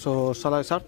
So shall I start?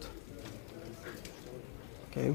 Okay.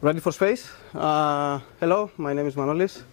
Ready for space? Uh, hello, my name is Manolis.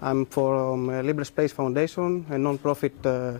I'm from uh, Libre Space Foundation, a non-profit uh,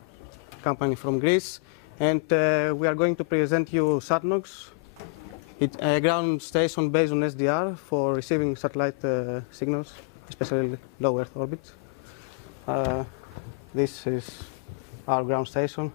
company from Greece, and uh, we are going to present you SatNOGS, it's a ground station based on SDR for receiving satellite uh, signals, especially low Earth orbits. Uh, this is our ground station.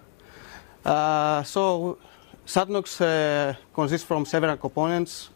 Uh, so SatNOGS uh, consists from several components,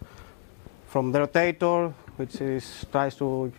from the rotator, which is tries to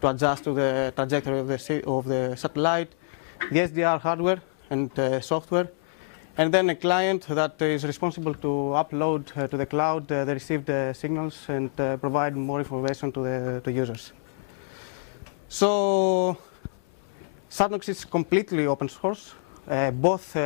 to adjust to the trajectory of the of the satellite, the SDR hardware and uh, software, and then a client that is responsible to upload uh, to the cloud uh, the received uh, signals and provide more information to the to users. So SatNOGS is completely open source, both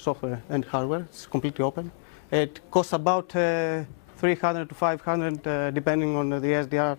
software and hardware. It's completely open. It costs about uh, 300 to 500, uh, depending on the SDR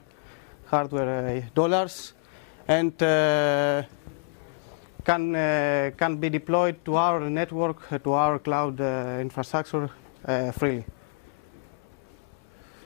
hardware uh, dollars, and can can be deployed to our network, to our cloud infrastructure freely.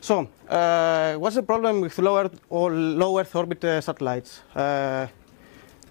So, uh, what's the problem with low Earth or low Earth orbit uh, satellites? Uh,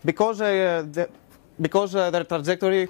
because the, because their trajectory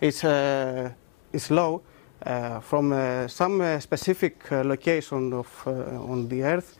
is uh, is low uh, from uh, some uh, specific uh, location of uh, on the Earth,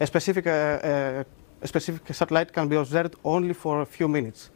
a specific a specific satellite can be observed only for a few minutes.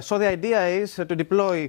So the idea is to deploy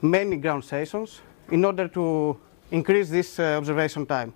many ground stations in order to increase this observation time.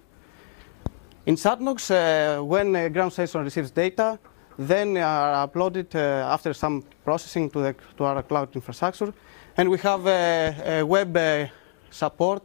In SatNOGS, when a ground station receives data, then are uploaded uh, after some processing to, the, to our cloud infrastructure, and we have a, a web uh, support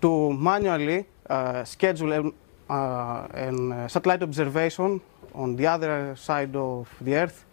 to manually uh, schedule a uh, uh, satellite observation on the other side of the Earth,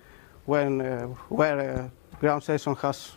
when uh, where a ground station has,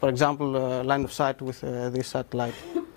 for example, a line of sight with uh, this satellite.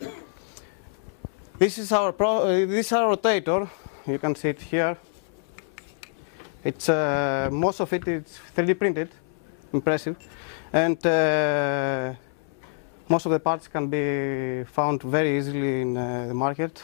This is our pro- uh, this is our rotator. You can see it here. It's uh, most of it is 3D printed, impressive, and uh, most of the parts can be found very easily in uh, the market.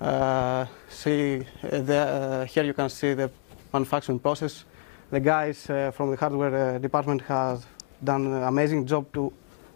Uh, see uh, the, uh, here you can see the manufacturing process. The guys from the hardware department have done an amazing job to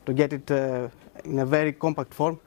to get it in a very compact form.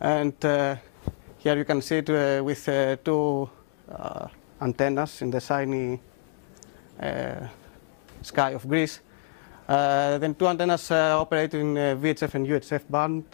And here you can see it with two antennas in the shiny uh, sky of Greece. Uh, then two antennas uh, operate in VHF and UHF band,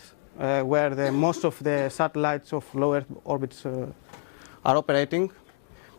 where the, most of the satellites of low Earth orbits are operating.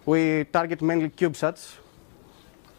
We target mainly CubeSats,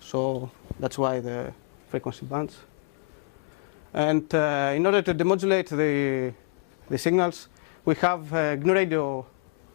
so that's why the frequency bands. And uh, in order to demodulate the, the signals, we have a GNU Radio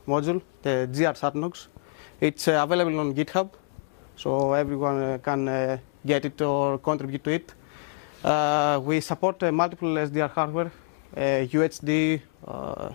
module, the GR SatNOGS. It's uh, available on GitHub, so everyone uh, can uh, get it or contribute to it. We support multiple SDR hardware, uh, UHD, uh,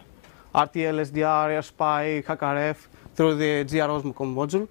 RTL SDR, AirSpy, HackRF through the GR Osmocom module.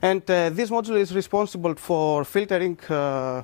And uh, this module is responsible for filtering uh,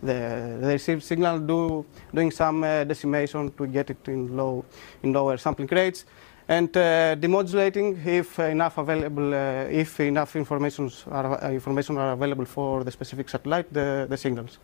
the, the received signal, do, doing some uh, decimation to get it in low, in lower sampling rates, and uh, demodulating if enough available, uh, if enough informations are, uh, information are available for the specific satellite, the, the signals.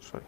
Sorry.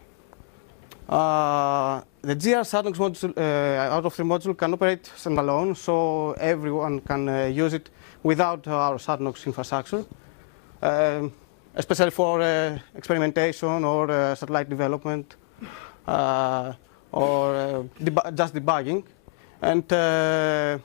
Uh, the GR SatNOGS module, uh, out of the module can operate standalone, so everyone can uh, use it without our SatNOGS infrastructure, um, especially for experimentation or satellite development or just debugging. And uh,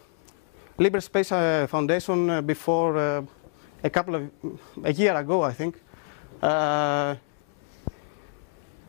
Libre Space uh, Foundation, uh, before uh, a couple of a year ago, I think,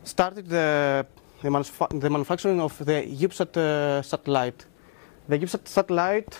started the the, manufa- the manufacturing of the uh, satellite. The UPSAT satellite,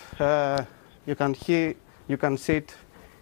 you can hear, you can see it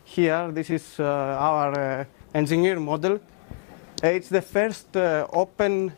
here. This is our engineer model. It's the first uh, open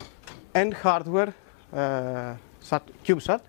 end hardware uh, sat, CubeSat,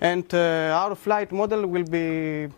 and uh, our flight model will be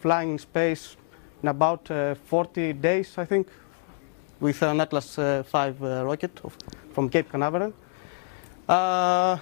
flying in space in about uh, 40 days, I think, with an Atlas uh, 5 uh, rocket of, from Cape Canaveral. Uh,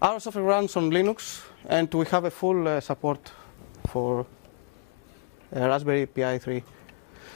our software runs on Linux, and we have a full uh, support for Raspberry Pi 3.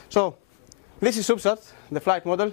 So this is UPSAT, the flight model.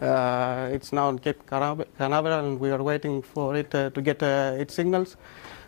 Uh, it's now in Cape Canaveral, and we are waiting for it uh, to get uh, its signals.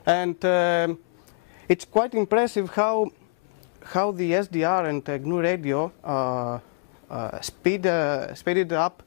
And um, it's quite impressive how how the SDR and GNU radio uh, uh, speed speeded up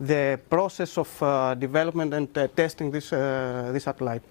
the process of uh, development and uh, testing this, uh, this satellite.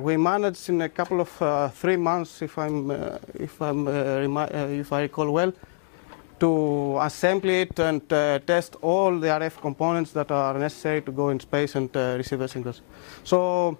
we managed in a couple of three months, if, I'm, if, I'm, if I recall well, to assemble it and uh, test all the RF components that are necessary to go in space and uh, receive the signals. So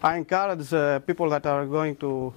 I encourage uh, people that are going to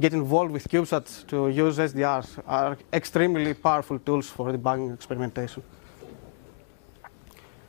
get involved with CubeSats to use SDRs are extremely powerful tools for debugging experimentation.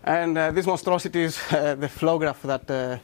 And uh, this monstrosity is uh, the flow graph that uh,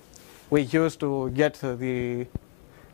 we use to get the,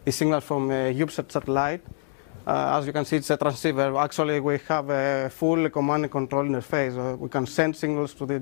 the signal from a CubeSat satellite. Uh, as you can see, it's a transceiver. Actually, we have a full command and control interface. Uh, we can send signals to the,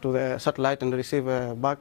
to the satellite and receive uh, back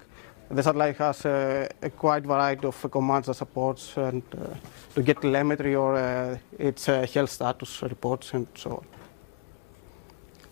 the satellite has uh, a quite variety of commands that supports and uh, to get telemetry or uh, its health status reports and so on.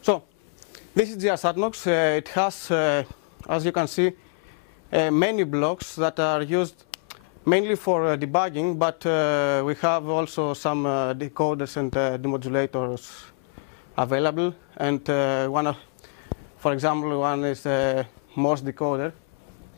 So this is GR it has, as you can see, many blocks that are used mainly for uh, debugging, but uh, we have also some uh, decoders and demodulators available. And one, of, for example, one is a Morse decoder,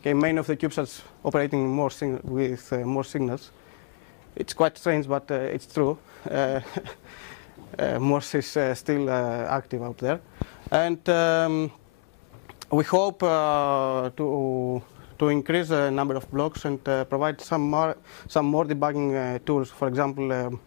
Okay, many of the CubeSats operating more with uh, Morse signals. It's quite strange, but uh, it's true. Uh, uh Morse is uh, still uh, active out there, and um, we hope to to increase the number of blocks and provide some more some more debugging tools. For example. Um,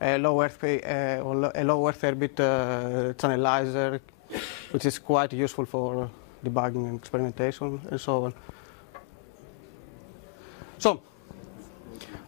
a low Earth, a low Earth orbit channelizer, which is quite useful for debugging and experimentation and so on. So,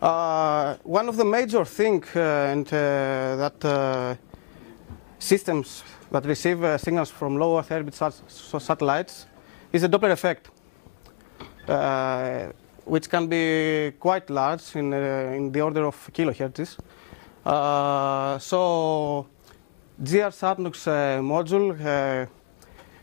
uh, one of the major things uh, and uh, that uh, systems that receive uh, signals from low Earth orbit satellites is the Doppler effect, uh, Uh, which can be quite large in, uh, in the order of kilohertz. Uh, so, GR SatNOGS module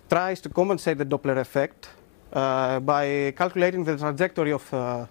tries to compensate the Doppler effect by calculating the trajectory of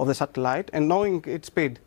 of the satellite and knowing its speed.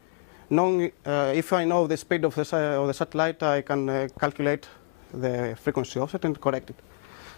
Knowing, uh, if I know the speed of the, of the satellite, I can uh, calculate the frequency offset and correct it.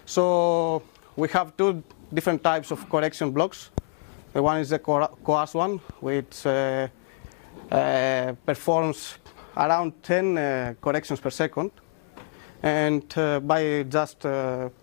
So we have two different types of correction blocks. The one is the coarse one, which uh, uh, performs around 10 uh, corrections per second, and uh, by just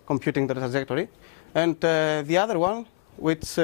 computing the trajectory. And the other one, which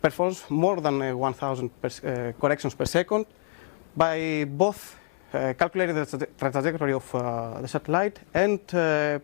performs more than uh, 1,000 uh, corrections per second by both uh, calculating the trajectory of the satellite and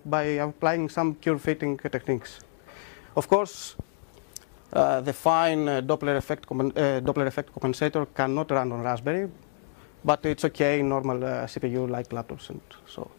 by applying some curve fitting techniques. Of course, uh, the fine uh, Doppler, effect uh, Doppler effect compensator cannot run on Raspberry, but it's okay in normal CPU-like laptops and so.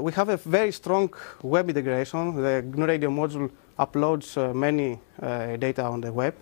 we have a very strong web integration. The GNU Radio module uploads uh, many uh, data on the web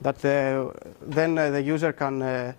that uh, then the user can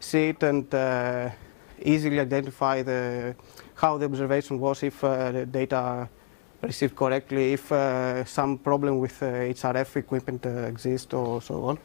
see it and easily identify the, how the observation was, if the data received correctly, if some problem with HRF equipment exists or so on.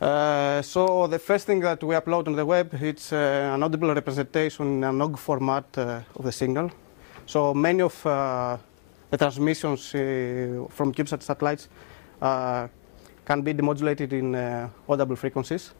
Uh, so the first thing that we upload on the web it's uh, an audible representation in an OGG format uh, of the signal. So many of the transmissions uh, from CubeSat satellites uh, can be demodulated in uh, audible frequencies.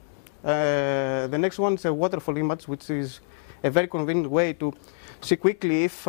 the next one is a waterfall image, which is a very convenient way to see quickly if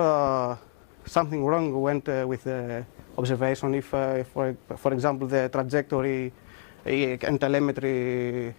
something wrong went with the observation. If, for, for example, the trajectory and telemetry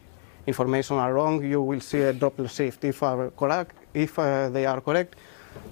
information are wrong, you will see a Doppler shift. If, are correct, if uh, they are correct,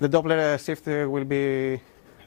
the Doppler shift will be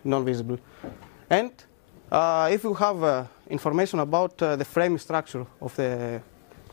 non-visible. And uh, if you have uh, information about uh, the frame structure of the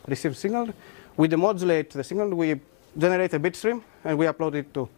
received signal, we demodulate the signal, we generate a bit stream, and we upload it to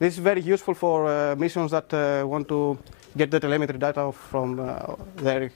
this is very useful for uh, missions that uh, want to get the telemetry data from uh, their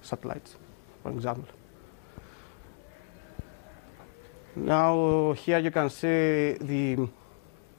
satellites, for example. Now here you can see the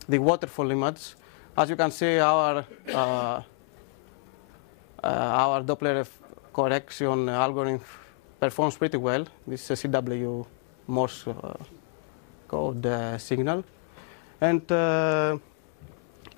the waterfall image. As you can see, our uh, uh, our Doppler correction algorithm performs pretty well. This is a CW Morse uh, code signal, and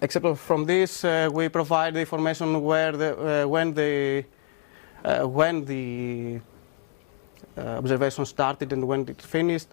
except from this, uh, we provide the information where the uh, when the uh, when the uh, observation started and when it finished.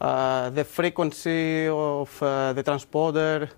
Uh, the frequency of uh, the transponder,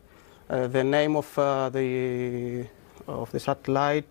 uh, the name of the of the satellite,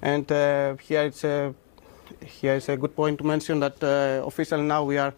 and here it's a here is a good point to mention that officially now we are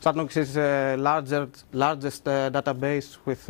SatNOGS is the largest largest database with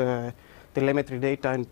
telemetry data and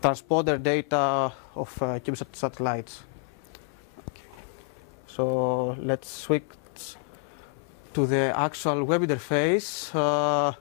transponder data of uh, CubeSat satellites. Okay. So let's switch to the actual web interface. Uh,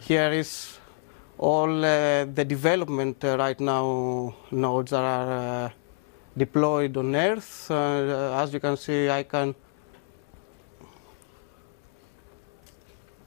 here is all uh, the development uh, right now nodes that are uh, deployed on Earth. Uh, as you can see, I can.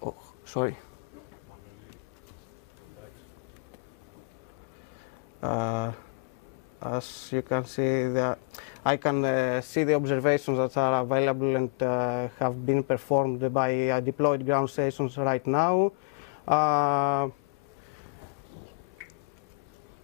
Oh, sorry. As you can see, I can uh, see the observations that are available and uh, have been performed by uh, deployed ground stations right now. Uh,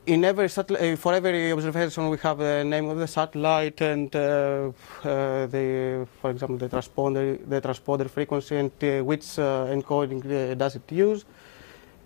in every uh, for every observation, we have the name of the satellite and uh, the, for example, the transponder, the transponder frequency and which encoding does it use.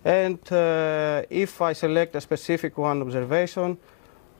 And if I select a specific one observation,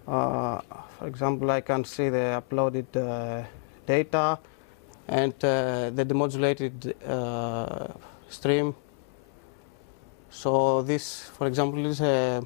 uh, for example, I can see the uploaded uh, data and uh, the demodulated stream. So this, for example, is a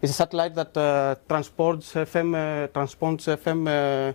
a satellite that uh, transports FM uh, FM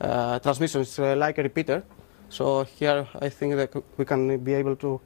uh, transmissions like a repeater. So here, I think that we can be able to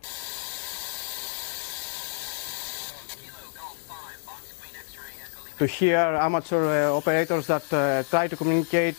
to hear amateur uh, operators that uh, try to communicate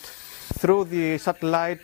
through the satellite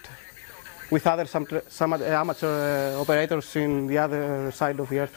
with other some, some amateur uh, operators in the other side of the Earth.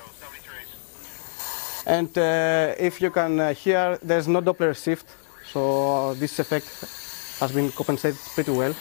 And if you can hear, there's no Doppler shift, so this effect has been compensated pretty well.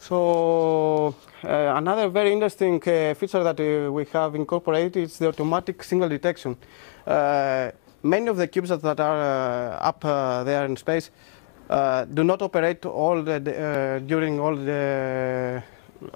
So another very interesting uh, feature that uh, we have incorporated is the automatic signal detection. many of the cubes that are up there in space do not operate all the, during all the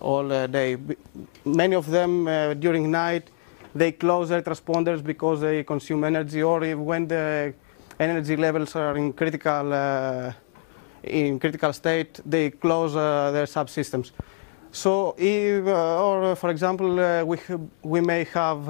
all day. Many of them during night they close their transponders because they consume energy or when the energy levels are in critical uh, in critical state they close uh, their subsystems so, if, uh, or uh, for example, uh, we, we may have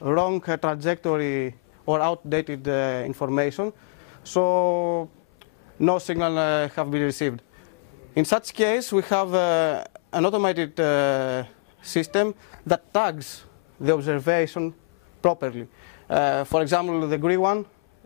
wrong trajectory or outdated information, so no signal have been received. In such case, we have an automated system that tags the observation properly. Uh, for example, the green one,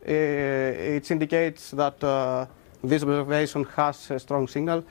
uh, it indicates that uh, this observation has a strong signal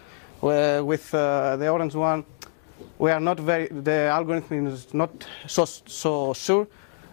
with uh, the orange one, we are not very, the algorithm is not so, so sure.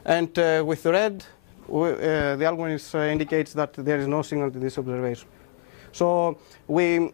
And uh, with the red, we, uh, the algorithm indicates that there is no signal to this observation. So we,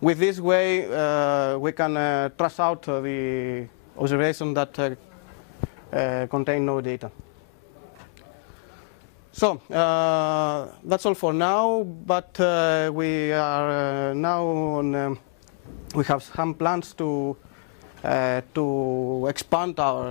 with this way, uh, we can uh, trace out uh, the observation that contain no data. So uh, that's all for now, but uh, we are uh, now on, um, we have some plans to, uh, to expand our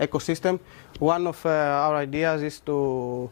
uh, ecosystem. One of uh, our ideas is to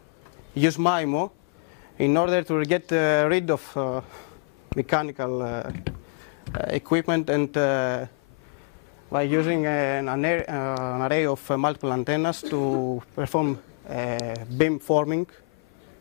use MIMO in order to get rid of mechanical equipment and by using an, array of multiple antennas to perform beam forming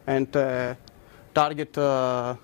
and uh, target uh,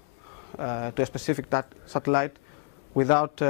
to a specific satellite without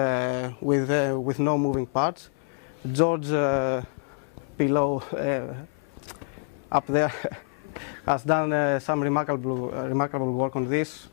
with with no moving parts. George uh, below up there has done some remarkable, remarkable work on this.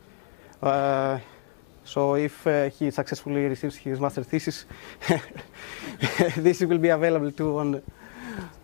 So if uh, he successfully receives his master thesis, this will be available too on,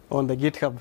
on the GitHub.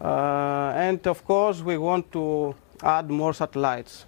Uh, and of course, we want to add more satellites.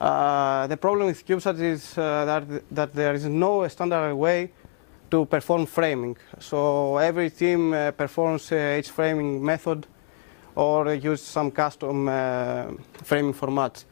Uh, the problem with CubeSat is uh, that, that there is no standard way to perform framing. So every team uh, performs uh, each framing method or use some custom framing formats.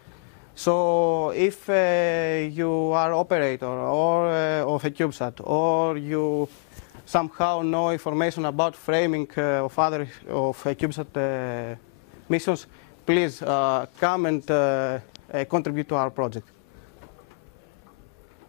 So if uh, you are operator or uh, of a CubeSat or you somehow no information about framing uh, of other of a CubeSat uh, missions, please uh, come and contribute to our project.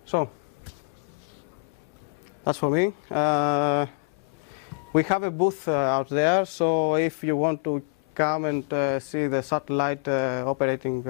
So that's for me. Uh, we have a booth uh, out there, so if you want to come and uh, see the satellite operating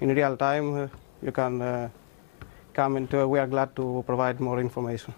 in real time, you can come and we are glad to provide more information.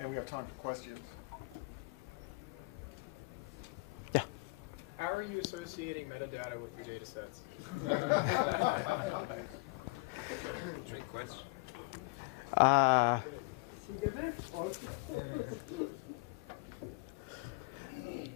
And we have time for questions. Yeah. How are you associating metadata with your data sets? Trick question. Uh,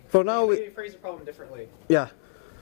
for now, we, phrase the problem differently. yeah,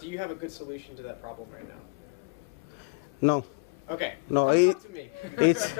Do you have a good solution to that problem right now? no, Okay. No, it- talk to me. it's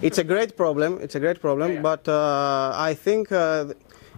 it's a great problem. It's a great problem, Yeah. but uh, I think uh,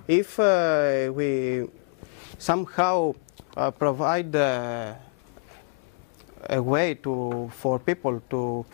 if uh, we somehow uh, provide uh, a way to for people to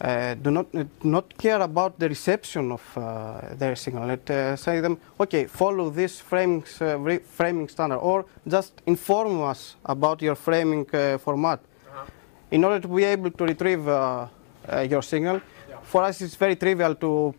uh, do not not care about the reception of uh, their signal. Let uh, say them, okay, follow this framing uh, framing standard, or just inform us about your framing uh, format Uh-huh. in order to be able to retrieve uh, uh, your signal. Yeah. For us, it's very trivial to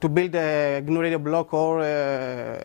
to build a GNU radio block or a,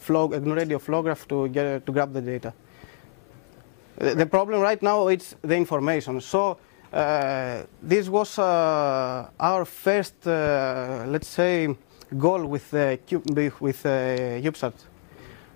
flow, a GNU radio flow graph to get to grab the data. The, the problem right now is the information. So uh, this was uh, our first, uh, let's say, goal with Cube, with uh, CubeSat.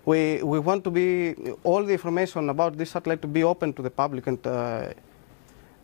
We we want to be all the information about this satellite to be open to the public and uh,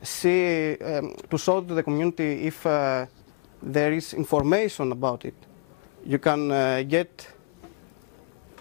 see um, to show to the community if uh, there is information about it. You can uh, get,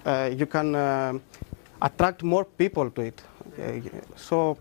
uh, you can uh, attract more people to it. Uh, so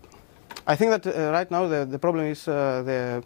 I think that uh, right now the, the problem is uh, the,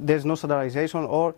there's no standardization or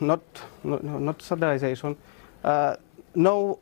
not, no, no, not standardization, uh, no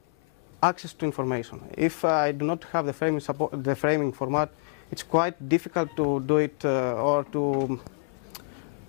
access to information. If I do not have the framing, support, the framing format, it's quite difficult to do it uh, or to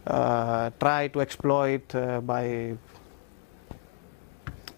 uh, try to exploit uh, by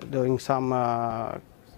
doing some uh,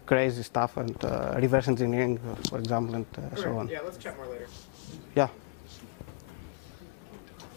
crazy stuff and uh, reverse engineering, for example, and uh, so on. Yeah, let's chat more later.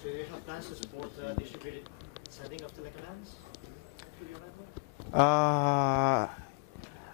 So you have plans to support uh, distributed sending of? Uh,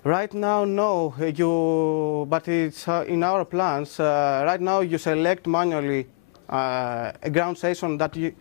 right now, no. You, but it's uh, in our plans. Uh, right now, you select manually uh, a ground station that you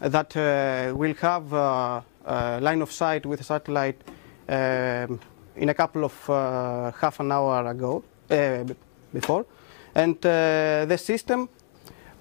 that uh, will have line of sight with a satellite um, in a couple of half an hour ago before, and the system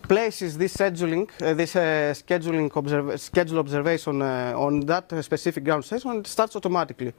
places this scheduling, uh, this uh, scheduling observ- schedule observation uh, on that specific ground station, it starts automatically.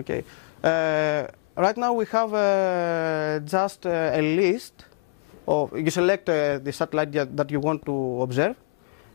Okay. Uh, right now we have uh, just uh, a list of you select the satellite that you want to observe,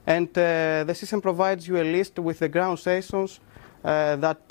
and the system provides you a list with the ground stations that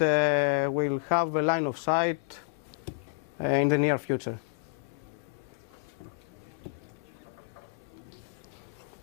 will have a line of sight in the near future.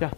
Yeah.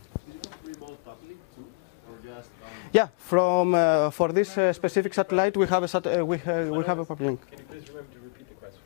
remote public too, or just um, Yeah, from uh, for this uh, specific satellite, we have a sat- uh, we uh, we have a public link. Can you please remember to repeat the question?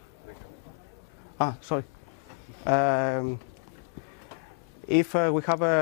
Ah, sorry. Um, if uh, we have a,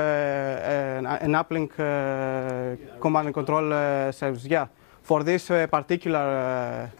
an, an uplink uh, command and control service, yeah, for this particular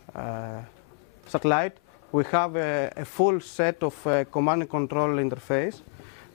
satellite, we have a, a full set of command and control interface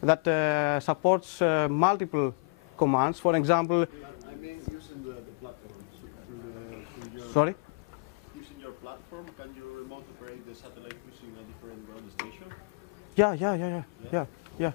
that supports multiple commands. For example, I mean, using the, the platform so through, the, through your sorry. using your platform, can you remote operate the satellite using a different ground station? Yeah, yeah, yeah, yeah, yeah, yeah.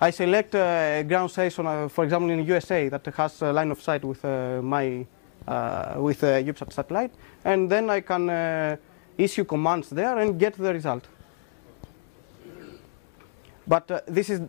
I select uh, a ground station, uh, for example, in USA that has a line of sight with uh, my uh, with a UPSAT satellite, and then I can uh, issue commands there and get the result. But uh, this is,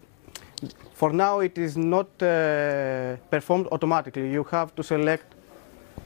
for now, it is not uh, performed automatically. You have to select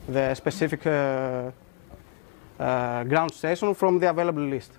the specific uh, uh, ground station from the available list.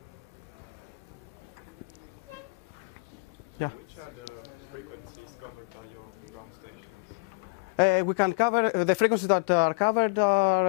Yeah. Which are the frequencies covered by your ground stations? Uh, we can cover uh, the frequencies that are covered are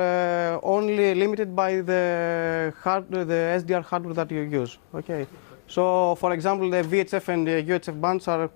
uh, only limited by the hard, the SDR hardware that you use. Okay. So, for example, the VHF and the UHF bands are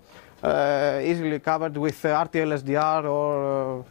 uh, easily covered with uh, RTL SDR or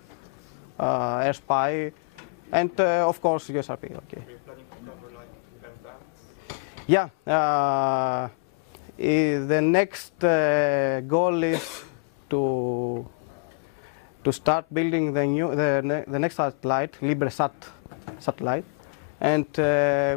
uh, AirSpy, and uh, of course USRP. Okay. Are you planning to cover like M bands? Yeah. Uh, the next uh, goal is to to start building the new the, ne- the next satellite, LibreSat satellite, and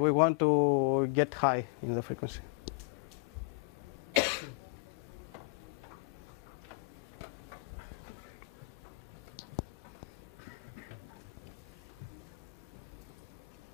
we want to get high in the frequency.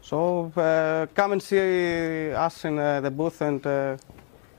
So uh, come and see us in uh, the booth, and uh,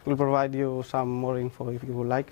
we'll provide you some more info if you would like.